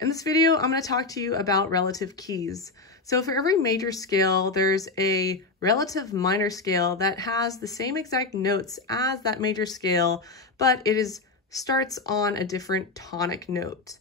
In this video, I'm going to talk to you about relative keys. So for every major scale, there's a relative minor scale that has the same exact notes as that major scale, but it is starts on a different tonic note.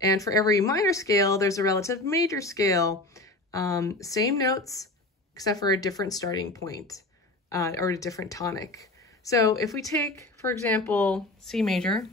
And for every minor scale, there's a relative major scale. Um, same notes, except for a different starting point uh, or a different tonic. So if we take, for example, C major,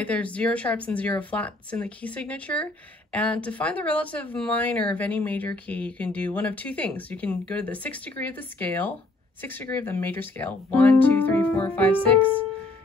right? There's zero sharps and zero flats in the key signature. And to find the relative minor of any major key, you can do one of two things. You can go to the sixth degree of the scale, sixth degree of the major scale, one, two, three, four, five, six,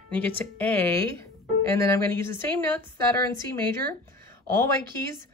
and you get to A. And then I'm going to use the same notes that are in C major, all white keys.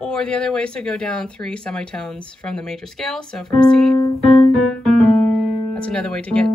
Or the other way is to go down three semitones from the major scale. So from C, that's another way to get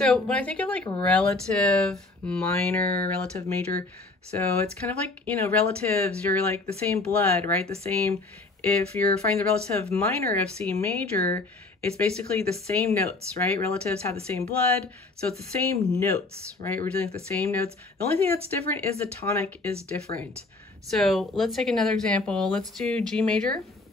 So when I think of like relative minor, relative major, so it's kind of like, you know, relatives, you're like the same blood, right? The same, if you're finding the relative minor of C major, it's basically the same notes, right? Relatives have the same blood, so it's the same notes, right? We're dealing with the same notes. The only thing that's different is the tonic is different. So let's take another example. Let's do G major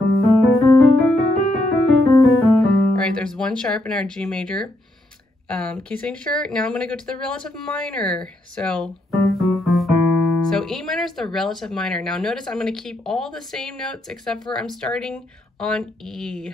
All right, There's one sharp in our G major um, key signature. Now I'm going to go to the relative minor. So, so E minor is the relative minor. Now notice I'm going to keep all the same notes except for I'm starting on E.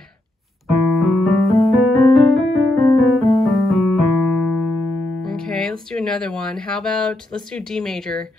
Okay, let's do another one. How about, let's do D major.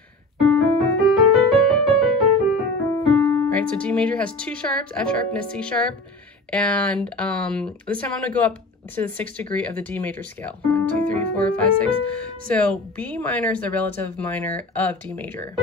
Right, so D major has two sharps, F sharp and a C sharp. And um, this time I'm gonna go up to the sixth degree of the D major scale. One, two, three, four, five, six. So B minor is the relative minor of D major.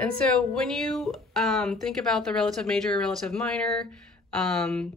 And so when you um, think about the relative major, relative minor, um,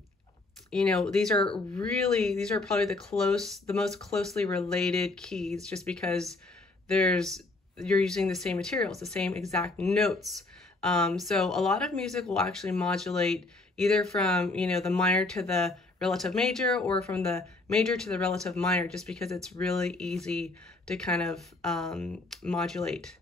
you know, these are really, these are probably the close, the most closely related keys just because there's, you're using the same materials, the same exact notes. Um, so a lot of music will actually modulate either from, you know, the minor to the relative major or from the major to the relative minor, just because it's really easy to kind of um, modulate.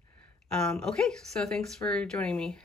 Um, okay, so thanks for joining me.